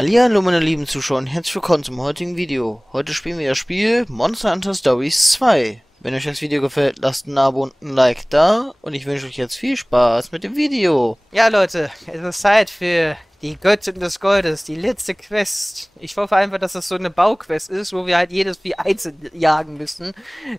Hallo meine lieben Zuschauer und herzlich willkommen zum heutigen Video. Heute spielen wir das Spiel Monster Hunter Stories 2. Wenn euch das Video gefällt, lasst ein Abo und ein Like da und ich wünsche euch jetzt viel Spaß mit dem Video. Ja Leute, es ist Zeit für die Göttin des Goldes, die letzte Quest. Ich hoffe einfach, dass das so eine Bauquest ist, wo wir halt jedes Vieh einzeln jagen müssen.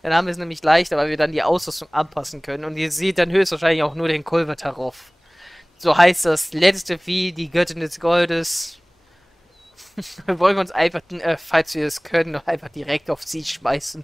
Dann haben wir es nämlich leichter, weil wir dann die Ausrüstung anpassen können und ihr seht dann höchstwahrscheinlich auch nur den Kulvertaroff. So heißt das letzte Vieh, die Göttin des Goldes, wollen wir uns einfach, äh, falls wir es können, noch einfach direkt auf sie schmeißen.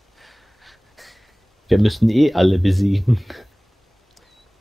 Wir müssen eh alle besiegen.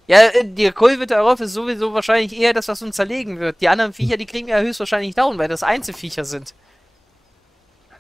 Ja, äh, die Kulve darauf ist sowieso wahrscheinlich eher das, was uns zerlegen wird. Die anderen Viecher, die kriegen wir ja höchstwahrscheinlich down, weil das Einzelviecher sind.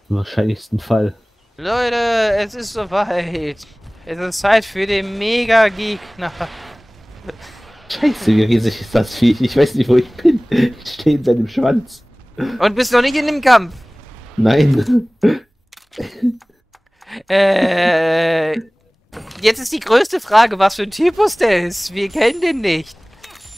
Im wahrscheinlichsten Fall. Leute, es ist soweit. Es ist Zeit für den Mega-Gegner. Scheiße, wie riesig ist das Vieh? Ich weiß nicht, wo ich bin. Ich stehe in seinem Schwanz. Und bist noch nicht in dem Kampf. Nein. Äh, jetzt ist die größte Frage, was für ein Typus der ist. Wir kennen den nicht.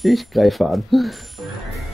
Ich greife an.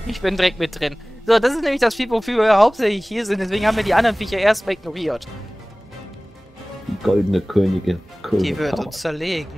Ich bin direkt mit drin. So, das ist nämlich das Vieh, wofür wir hauptsächlich hier sind. Deswegen haben wir die anderen Viecher erstmal ignoriert. Die goldene Königin. Die wird uns zerlegen.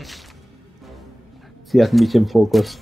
Sie hat mich im Fokus.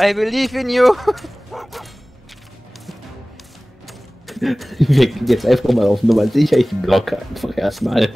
I believe in you. Wir gehen jetzt einfach mal auf Nummer sicher. Ich blocke einfach erstmal.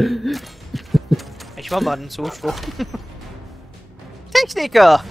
Ich war mal einen Zuspruch. Techniker!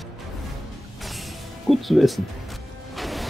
Gut zu wissen.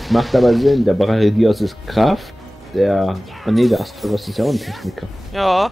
Macht aber Sinn. Der Brachiodios ist Kraft. Der. Ah ne, der Astralos ist ja auch ein Techniker. Ja.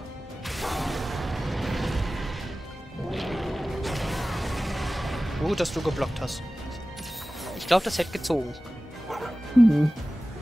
Gut, dass du geblockt hast. Ich glaube, das hätte gezogen. Mhm.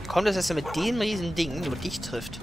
Kommt es, dass er mit dem riesen Ding nur dich trifft?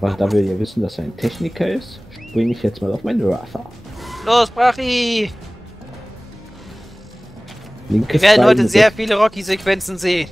Weil da wir ja wissen, dass er ein Techniker ist, springe ich jetzt mal auf meinen Rafa. Los, Brachi! Linkes wir werden Bein heute sehr viele Rocky-Sequenzen sehen.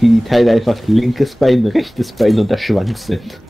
Wie die Teile einfach linkes Bein, rechtes Bein und der Schwanz sind.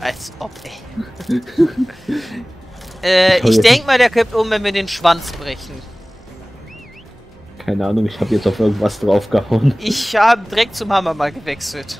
Als ob, ey. äh, ich denke mal, der kippt um, wenn wir den Schwanz brechen. Keine Ahnung, ich habe jetzt auf irgendwas draufgehauen. Ich habe direkt zum Hammer mal gewechselt.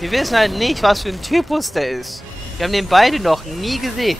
Wir wissen halt nicht, was für ein Typus der ist. Wir haben den beide noch nie gesehen.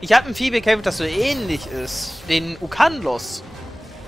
Ich habe ein Vieh bekämpft, das so ähnlich ist. Den Ukanlos.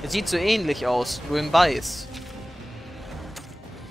Er sieht so ähnlich aus, nur im Weiß.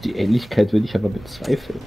Die Ähnlichkeit würde ich aber bezweifeln.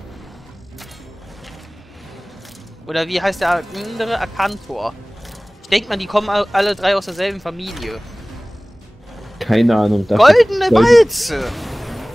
Oder wie heißt der andere? Akantor. Ich denke mal, die kommen alle drei aus derselben Familie. Keine Ahnung. Goldene Walze!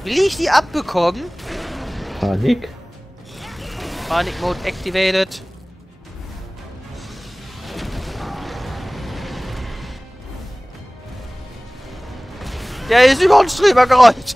Will ich die abbekommen? Panik. Panik Mode activated. Der ist über uns drüber gerollt.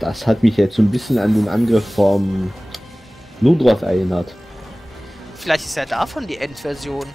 Das hat mich jetzt so ein bisschen an den Angriff vom Ludroth erinnert. Vielleicht ist ja davon die Endversion.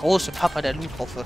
Große Papa der Ludroffe.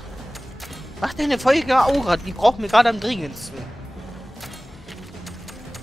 Macht eine feurige Aura, die brauchen wir gerade am dringendsten.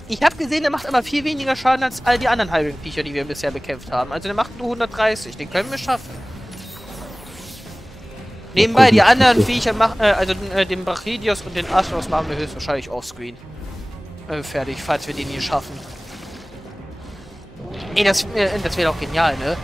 Ich habe gesehen, der macht aber viel weniger Schaden als all die anderen halben Viecher, die wir bisher bekämpft haben. Also der macht nur 130, den können wir schaffen. Nebenbei, die anderen Viecher machen, äh, also äh, den Brachidios und den Astros machen wir höchstwahrscheinlich offscreen. Äh, fertig, falls wir den hier schaffen. Ey, das, äh, das wäre doch genial, ne?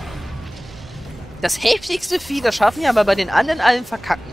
Das heftigste Vieh, das schaffen wir aber bei den anderen allen verkacken.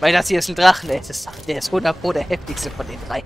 Weil das hier ist ein Drachen, ey. Das, der ist 100 Pro der heftigste von den drei.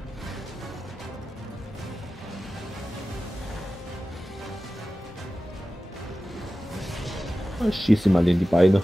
Ich schieße mal in die Beine.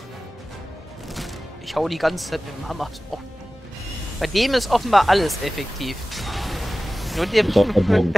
Ich hau die ganze Zeit mit dem Hammer. Oh. Bei dem ist offenbar alles effektiv. Nur dem.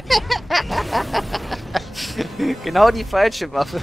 genau die falsche Waffe.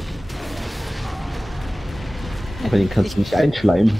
Aber den kannst ich, du nicht einschleimen.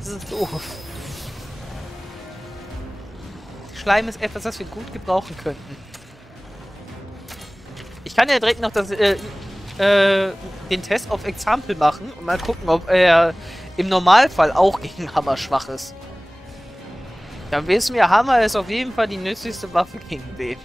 Das ist doof. Schleim ist etwas, das wir gut gebrauchen könnten. Ich kann ja direkt noch das, äh, äh, den Test auf Example machen und mal gucken, ob er im Normalfall auch gegen Hammer schwach ist. Dann wissen wir, Hammer ist auf jeden Fall die nützlichste Waffe gegen den.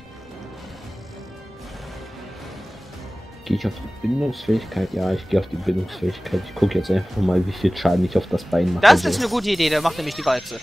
Gehe ich auf die Bindungsfähigkeit? Ja, ich gehe auf die Bindungsfähigkeit. Ich gucke jetzt einfach mal, wie viel Schaden ich auf das Bein mache. Das ist eine gute Idee, der macht nämlich die Walze.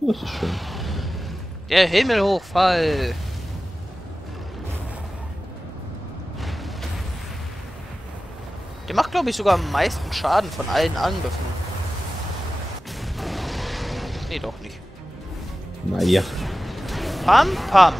Das ist schön. Der Himmelhochfall. Der macht, glaube ich, sogar am meisten Schaden von allen Angriffen. Nee, doch nicht. Naja. Pam, pam.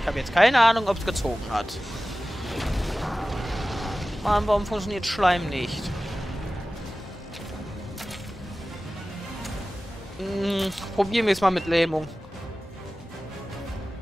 Ich habe jetzt keine Ahnung, ob es gezogen hat. Mann, warum funktioniert Schleim nicht? Hm, probieren wir es mal mit Lähmung.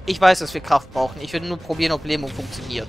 Ich weiß, dass wir Kraft brauchen. Ich will nur probieren, ob Lähmung funktioniert.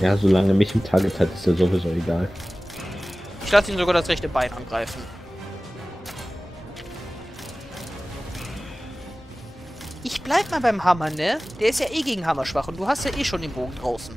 Ja, solange mich im Target hat, ist ja sowieso egal. Ich lasse ihn sogar das rechte Bein angreifen. Bleib mal beim Hammer, ne? Der ist ja eh gegen Hammer schwach und du hast ja eh schon den Bogen draußen.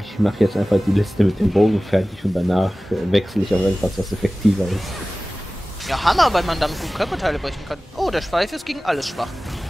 Ich mache jetzt einfach die Liste mit dem Bogen fertig und danach wechsle ich auf etwas, was effektiver ist. Ja, Hammer, weil man damit gut Körperteile brechen kann. Oh, der Schweif ist gegen alles schwach.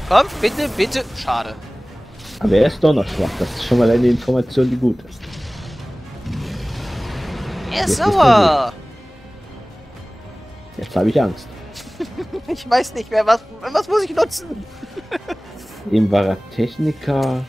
Komm, bitte, bitte. Schade. Aber er ist doch noch schwach. Das ist schon mal eine Information, die gut ist. Er ist Jetzt ist sauer. Jetzt habe ich Angst. Ich weiß nicht mehr, was, was muss ich nutzen? Eben war er Techniker.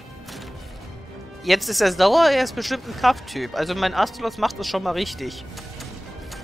Jetzt ist er sauer, er ist bestimmt ein Krafttyp. Also mein Astolos macht das schon mal richtig.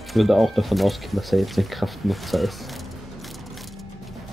Ich würde auch davon ausgehen, dass er jetzt ein Kraftnutzer ist.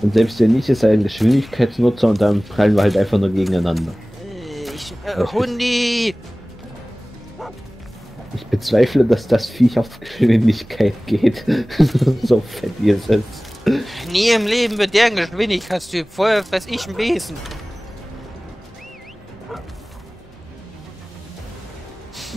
Und selbst wenn nicht, ist er ein Geschwindigkeitsnutzer und dann prallen wir halt einfach nur gegeneinander. Äh, Ich, äh, Hundi! Ich bezweifle, dass das Viech auf Geschwindigkeit geht. so fett es ist. Nie im Leben wird der ein Geschwindigkeitstyp. Vorher fress ich ein Besen.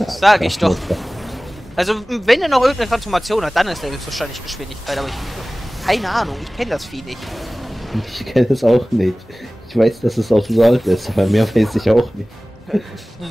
Sag ich doch. Also, wenn er noch irgendeine Transformation hat, dann ist er höchstwahrscheinlich Geschwindigkeit. Aber ich... Keine Ahnung, ich kenne das Vieh nicht. Ich kenne es auch nicht. Ich weiß, dass es aus Salt ist, aber mehr weiß ich auch nicht.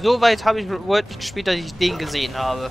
Soweit habe ich World nicht gespielt, dass ich den gesehen habe.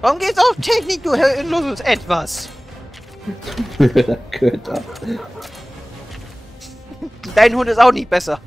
Warum geht's auf Technik, du hirnloses Etwas? Blöder Köter. Dein Hund ist auch nicht besser.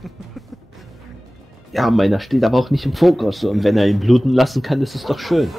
Ja, meiner steht aber auch nicht im Fokus. Und wenn er ihn bluten lassen kann, ist es doch schön.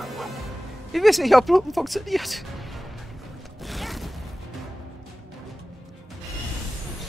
Wir wissen nicht, ob Bluten funktioniert.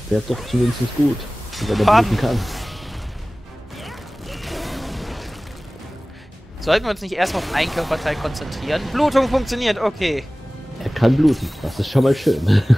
Wäre doch zumindest gut, wenn er Bam. bluten kann. Sollten wir uns nicht erstmal auf ein Körperteil konzentrieren? Blutung funktioniert, okay. Er kann bluten. Das ist schon mal schön.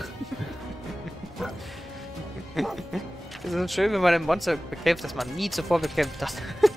Es ist schön, wenn man ein Monster bekämpft, das man nie zuvor bekämpft hat.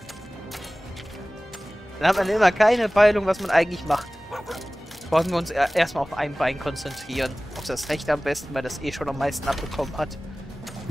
Dann hat man immer keine Peilung, was man eigentlich macht. Wollen wir uns er- erstmal auf ein Bein konzentrieren. Auf das rechte am besten, weil das eh schon am meisten abbekommen hat.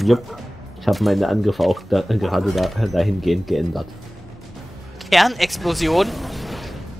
Jupp. Ich habe meine Angriffe auch da, gerade da, dahingehend geändert. Kernexplosion?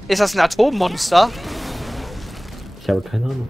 Ist das ein Atommonster? Ich habe keine Ahnung.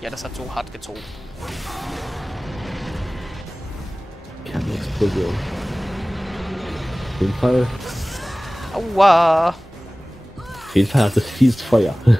Ja, das hat so hart gezogen. Kernexplosion. Auf jeden Fall, Aua! auf jeden Fall hat es fieses Feuer.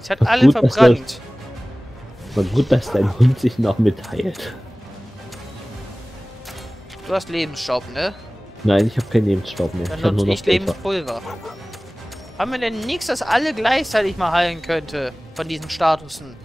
Es hat Was alle verbrannt. Aber gut, dass dein Hund sich noch mitteilt. Du hast Lebensstaub, ne? Nein, ich habe keinen Lebensstaub mehr. Dann Ich nutze ich Pulver. Lebenspulver. Haben wir denn nichts, das alle gleichzeitig mal heilen könnte? Von diesen Statusen.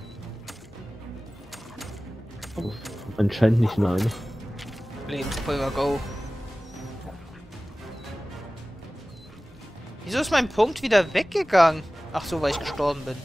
Anscheinend nicht nein. Lebenspulver, go. Wieso ist mein Punkt wieder weggegangen? Ach so, weil ich gestorben bin.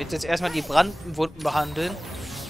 Ich will jetzt erstmal die Brandwunden behandeln.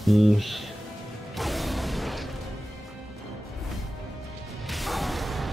Hm, ich-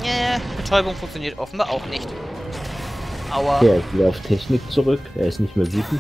Nee, Betäubung funktioniert offenbar auch nicht. Aua. Er ist wieder auf Technik zurück. Er ist nicht mehr wütend.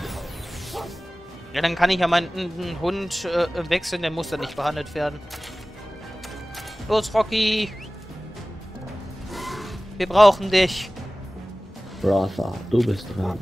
Ja, dann kann ich ja meinen n- Hund äh, wechseln, der muss dann nicht behandelt werden. Los, Rocky! Wir brauchen dich. Brother, du bist dran.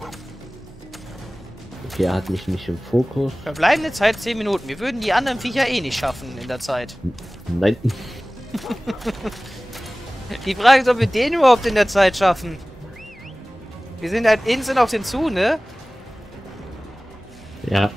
Okay, er hat mich nicht im Fokus. Verbleibende Zeit 10 Minuten. Wir würden die anderen Viecher eh nicht schaffen in der Zeit. Nein, Die Frage ist, ob wir den überhaupt in der Zeit schaffen. Wir sind halt instant auf den zu, ne? Ja.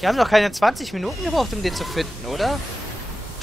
Wir haben doch keine 20 Minuten gebraucht, um den zu finden, oder?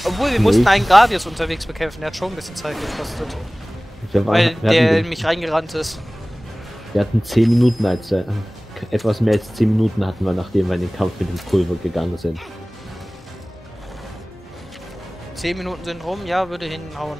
Obwohl, wir Nee. mussten einen Gravius unterwegs bekämpfen. Der hat schon ein bisschen Zeit gekostet. Weil der in mich reingerannt ist. Wir hatten 10 Minuten, als äh, etwas mehr als 10 Minuten hatten wir, nachdem wir in den Kampf mit dem Pulver gegangen sind. 10 Minuten sind rum, ja, würde hinhauen.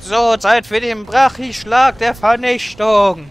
So, Zeit für den Brachischlag der Vernichtung.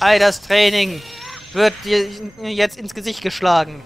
All das Training wird dir jetzt ins Gesicht geschlagen.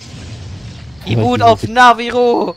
Die Aber Wut diese auf Sek- Naviro.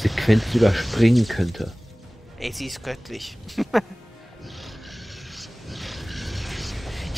Sequenz überspringen könnte. Ey, sie ist göttlich.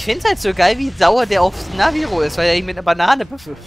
ich find's halt so geil, wie sauer der auf Naviro ist, weil er ihn mit einer Banane bewirft.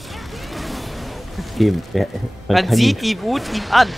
Eben, er, man, Man sieht die Wut ihm an.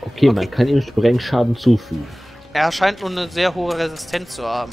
okay, man kann ihm Sprengschaden zufügen. Er scheint nur eine sehr hohe Resistenz zu haben.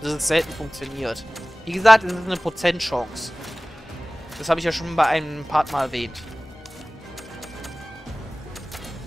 Das ist selten funktioniert. Wie gesagt, es ist eine Prozentchance. Das habe ich ja schon bei einem Part mal erwähnt.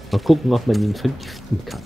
Mal gucken, ob man ihn vergiften kann.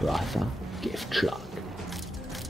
Wasser, Giftschlag.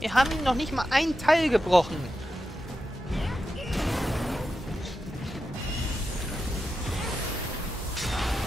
Wir haben noch nicht mal einen Teil gebrochen.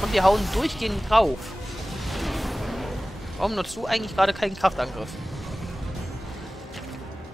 Und wir hauen durchgehend drauf. Warum nutzt du eigentlich gerade keinen Kraftangriff?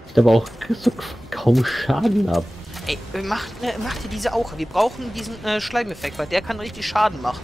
Ich aber auch so kaum Schaden ab. Ey, äh, mach, äh, mach dir diese auch. Wir brauchen diesen äh, Schleimeffekt, weil der kann richtig Schaden machen.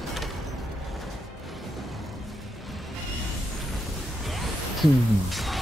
Ich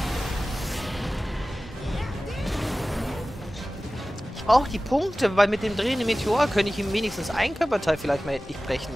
brauche die Punkte, weil mit dem drehenden Meteor könnte ich ihm wenigstens ein Körperteil vielleicht mal endlich brechen.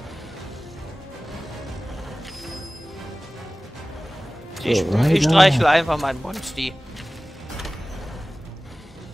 Ich, ich streichle einfach meinen Monsti.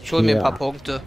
Ich hole mir ein paar Punkte.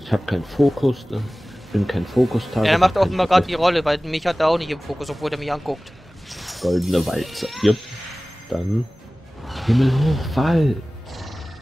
Ich habe keinen Fokus, ne? bin kein Fokus-Tag. Ja, er macht auch immer gerade die Rolle, weil mich hat er auch nicht im Fokus, obwohl er mich anguckt. Goldene Walze. Jupp. Dann Himmelhochfall.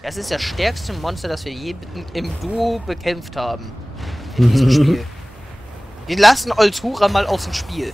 Das ist das stärkste Monster, das wir je im Duo bekämpft haben. In diesem Spiel. Wir lassen Oltura mal aus dem Spiel.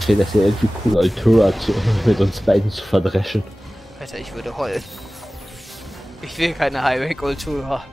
Ich finde das ja irgendwie cool, Altura zu, mit uns beiden zu verdreschen. Alter, ich würde heulen. Ich will keine High-Rank Ultura.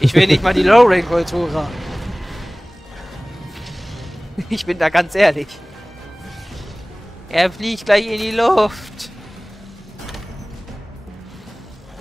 Ich will nicht mal die Low-Rank Ultura. Ich bin da ganz ehrlich. Er fliegt gleich in die Luft.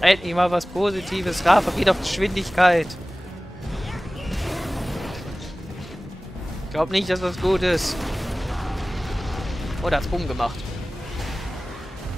Endlich mal was Positives. Rafa geht auf Geschwindigkeit. Ich glaube nicht, dass das gut ist. Oh, da hat's Bumm gemacht.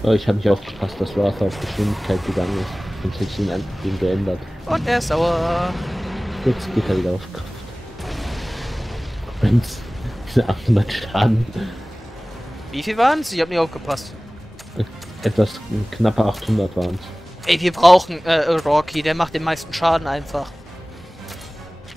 Oh, ich habe nicht aufgepasst, dass Ratha auf Geschwindigkeit gegangen ist. Sonst hätte ich ihn ihn geändert. Und er ist sauer. Jetzt geht er wieder auf Kraft. Und diese 800 Schaden. Wie viel waren's? Ich habe nicht aufgepasst. Etwas knappe 800 waren es. Ey, wir brauchen äh, Rocky. Der macht den meisten Schaden einfach.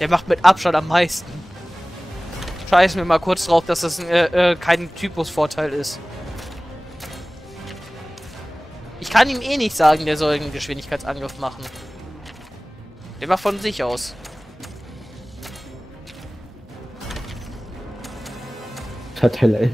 Der macht mit Abstand am meisten. Scheißen wir mal kurz drauf, dass das äh, äh, kein Typusvorteil ist. Ich kann ihm eh nicht sagen, der soll einen Geschwindigkeitsangriff machen. Der macht von sich aus.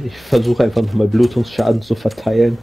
Ich versuche einfach nochmal Blutungsschaden zu verteilen.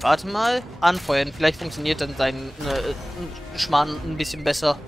Warte mal, anfeuern. Vielleicht funktioniert dann sein äh, Schmarrn ein bisschen besser.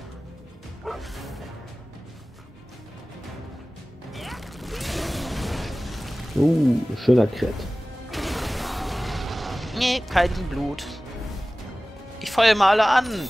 Uh, schöner Crit. Nee, kein Blut. Ich feuer mal alle an.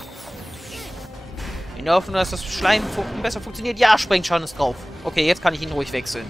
In der Hoffnung, dass das Schleim fu besser funktioniert. Ja, Sprengschaden ist drauf. Okay, jetzt kann ich ihn ruhig wechseln.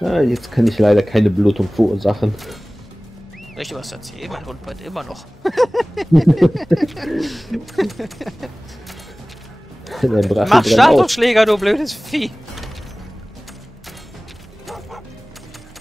Ah, jetzt kann ich leider keine Blutung verursachen. Soll ich dir was erzählen? Mein Hund brennt immer noch. Mach. Statusschläger, du blödes Vieh.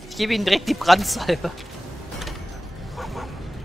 Ich gebe ihm direkt die Brandsalbe.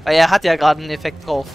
Weil er hat ja gerade einen Effekt drauf.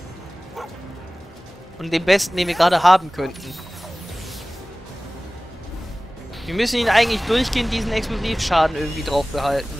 Und den besten, den wir gerade haben könnten. Wir müssen ihn eigentlich durchgehend diesen Explosivschaden irgendwie drauf behalten.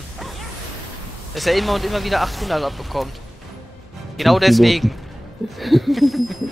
Dass er immer und immer wieder 800 abbekommt. Genau deswegen.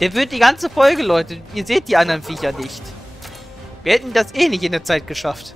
Der wird die ganze Folge, Leute. Ihr seht die anderen Viecher nicht. Wir hätten das eh nicht in der Zeit geschafft.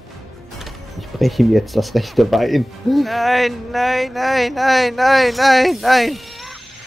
Ich breche ihm jetzt das rechte Bein. Nein, nein, nein, nein, nein, nein, nein.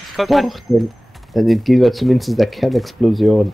Ich konnte. Doch, dann, dann entgehen wir zumindest der Kernexplosion.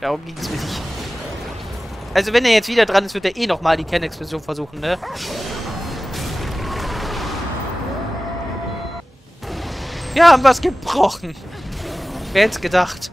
Darum ging es mir nicht. Also wenn er jetzt wieder dran ist, wird er eh nochmal die Kernexplosion versuchen, ne? Wir haben was gebrochen. Wer hätte gedacht?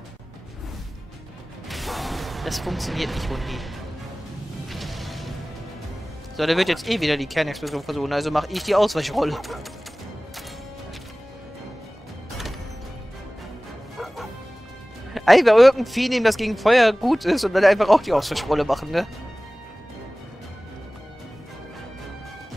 Das funktioniert nicht, Hundi. So, der wird jetzt eh wieder die Kernexplosion versuchen, also mache ich die Ausweichrolle. Einfach irgendein Vieh nehmen, das gegen Feuer gut ist und dann einfach auch die Ausweichrolle machen, ne?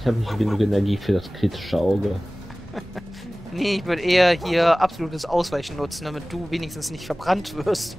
Ich habe nicht genug Energie für das kritische Auge. Nee, ich würde eher hier absolutes Ausweichen nutzen, damit du wenigstens nicht verbrannt wirst.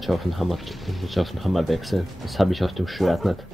Ich auf den Hammer, ich muss auf den Hammer wechseln. Das habe ich auf dem Schwert nicht.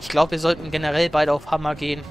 Ich glaube, wir sollten generell beide auf Hammer gehen.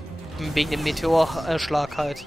Wegen dem Meteorschlag halt.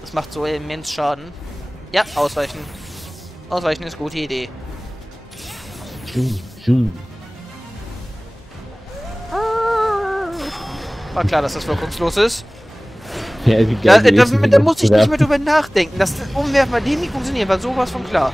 Das macht so immens Schaden. Ja, ausweichen. Ausweichen ist gute Idee. War klar, dass das wirkungslos ist. Ja, Da, da, da, da muss ich nicht mehr drüber nachdenken. Das Umwerfen bei dem nicht funktioniert, war sowas von klar.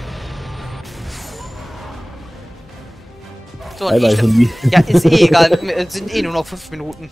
So, Bye, bye, Hundi. ja, ist eh egal. Es sind eh nur noch 5 Minuten.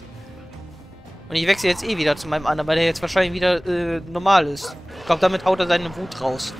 Und ich wechsle jetzt eh wieder zu meinem anderen, weil der jetzt wahrscheinlich wieder äh, normal ist. Ich glaube, damit haut er seine Wut raus.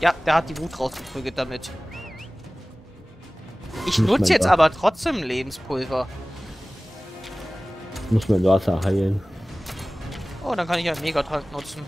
Ja, der hat die Wut rausgeprügelt damit. Ich nutze jetzt aber trotzdem Lebenspulver. Muss mein Wasser heilen. Oh, dann kann ich einen Megatrank nutzen.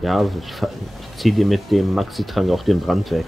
Ja, also ich, ich zieh dir mit dem Maxi-Trank auch den Brand weg.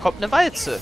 Kommt eine Walze.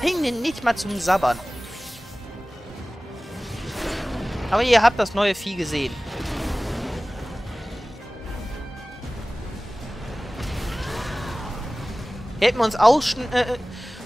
Kriegen den nicht mal zum Sabbern. Aber ihr habt das neue Vieh gesehen. Hätten wir uns ausschn äh,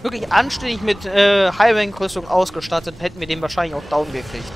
wirklich anständig mit äh, High-Rank-Rüstung ausgestattet, hätten wir den wahrscheinlich auch down gekriegt.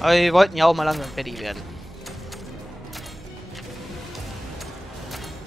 Aber wir wollten ja auch mal langsam fertig werden.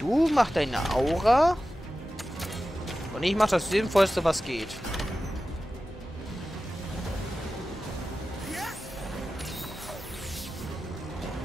Du mach deine Aura. Und ich mach das Sinnvollste, was geht.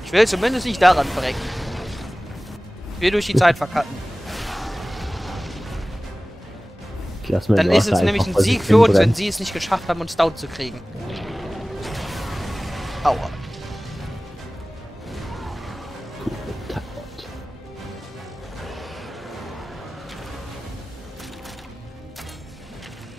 Ich will zumindest nicht daran verrecken. Ich will durch die Zeit verkacken. Dann ist es nämlich ein Sieg für uns, wenn sie es nicht geschafft haben, uns down zu kriegen. Aua.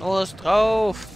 Los, drauf!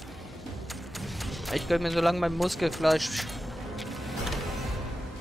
Ich gönn mir so lange mein Muskelfleisch.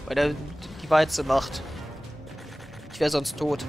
Weil der die Weize macht. Ich wäre sonst tot.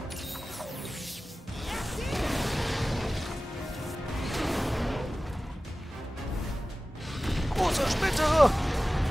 Großer Splitter!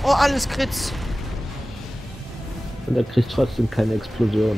Oh, alles Kritz! Und er kriegt trotzdem keine Explosion.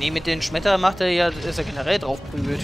Nee, mit den Schmetter macht er ja, ist er generell drauf prügelt.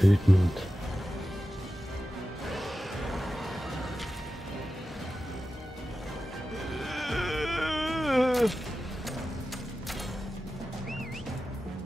Wütend.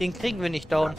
Den kriegen wir nicht down.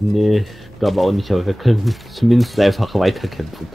Nee, ich glaube auch nicht, aber wir können zumindest einfach weiterkämpfen.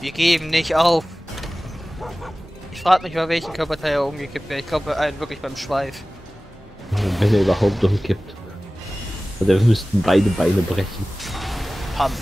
Wir geben nicht auf. Ich frage mich, bei welchen Körperteil er umgekippt wäre. Ich glaube, einen wirklich beim Schweif. Wenn er überhaupt umkippt. Oder wir müssten beide Beine brechen. Pam.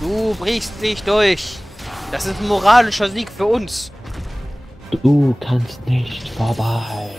Du brichst nicht durch. Das ist ein moralischer Sieg für uns. Du kannst nicht vorbei.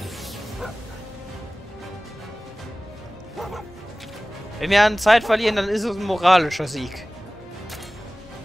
Wenn wir an Zeit verlieren, dann ist es ein moralischer Sieg.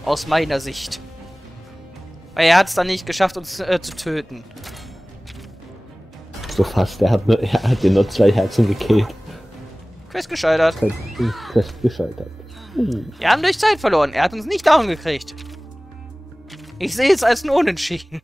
Aus meiner Sicht. Weil er hat es dann nicht geschafft, uns äh, zu töten. So fast, er hat, nur, er hat dir nur zwei Herzen gekillt. Quest gescheitert. Quest gescheitert. Wir haben durch Zeit verloren. Er hat uns nicht down gekriegt. Ich sehe es als ein Unentschieden.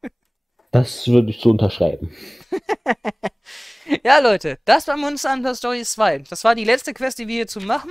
Das würde ich so unterschreiben. Ja, Leute, das war Monster Hunter Stories 2. Das war die letzte Quest, die wir hier zu machen.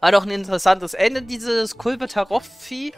War doch ein interessantes Ende, dieses Kulbetarov-Vieh.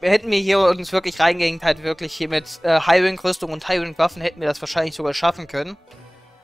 Hätten wir hier uns wirklich reingehängt, halt wirklich hier mit äh, High-Rank-Rüstung und High-Rank-Waffen, hätten wir das wahrscheinlich sogar schaffen können.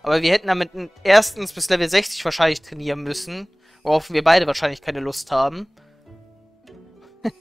Aber wir hätten damit erstens bis Level 60 wahrscheinlich trainieren müssen, worauf wir beide wahrscheinlich keine Lust haben.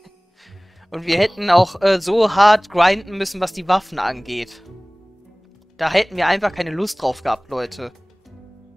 und wir hätten auch äh, so hart grinden müssen, was die Waffen angeht. Da hätten wir einfach keine Lust drauf gehabt, Leute.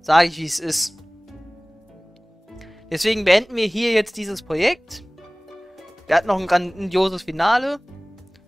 Sage ich, wie es ist. Deswegen beenden wir hier jetzt dieses Projekt. Wir hatten noch ein grandioses Finale.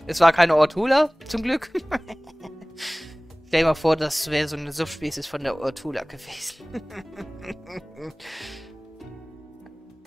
Es war keine Ortula, zum Glück. Stell dir mal vor, das wäre so eine Subspezies von der Ortula gewesen.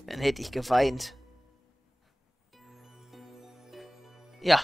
Dann hätte ich geweint. Ja.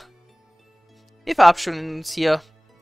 Wir verabschieden uns hier.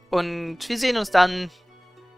Und wir sehen uns dann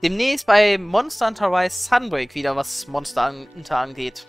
demnächst bei Monster Hunter Rise Sunbreak wieder, was Monster Hunter angeht.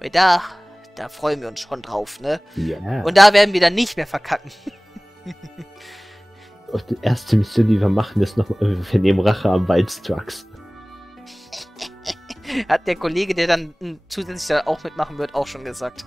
Weil da, da freuen wir uns schon drauf, ne? Ja. Und da werden wir dann nicht mehr verkacken. Und die erste Mission, die wir machen, ist noch, wir nehmen Rache am Wildstrucks. Hat der Kollege, der dann mm, zusätzlich da auch mitmachen wird, auch schon gesagt.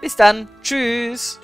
Bis dann. Tschüss.